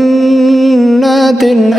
وجنات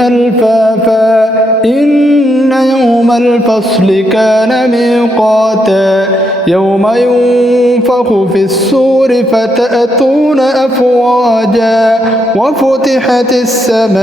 ألفافا إن يوم الفصل كان ميقاتا يوم ينفخ في السور فتأتون أفواجا وفتحت السماء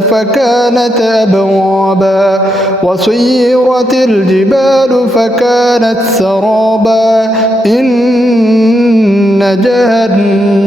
فكانت أبوابا وصيرت الجبال فكانت سرابا إن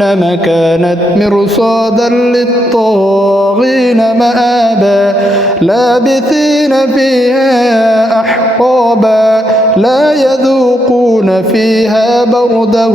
جهنم كانت مرصادا للطاغين مآبا لابثين فيها أحقابا لا يذوقون فيها بردا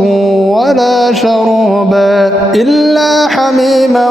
ولا شرابا. إلا حميما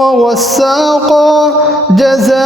ووساقا جزاء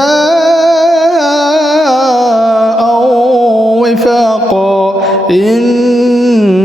وفاقا.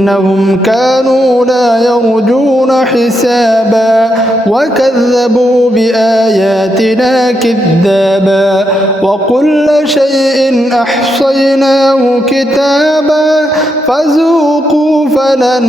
إنهم كانوا لا يرجون حسابا وكذبوا بآياتنا كذابا وكل شيء أحصيناه كتابا فذوقوا فلن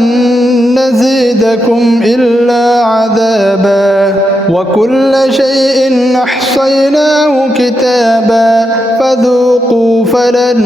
نزيدكم إلا عذابا وكل شيء أحصيناه كتابا فذوقوا فلن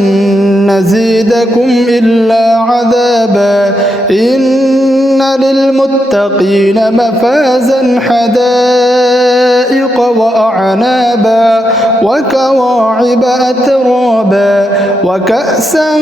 نزيدكم إلا عذابا إن للمتقين مفازا حدائق وأعنابا وكواعب أترابا وكأسا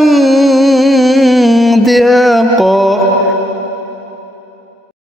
دهاقا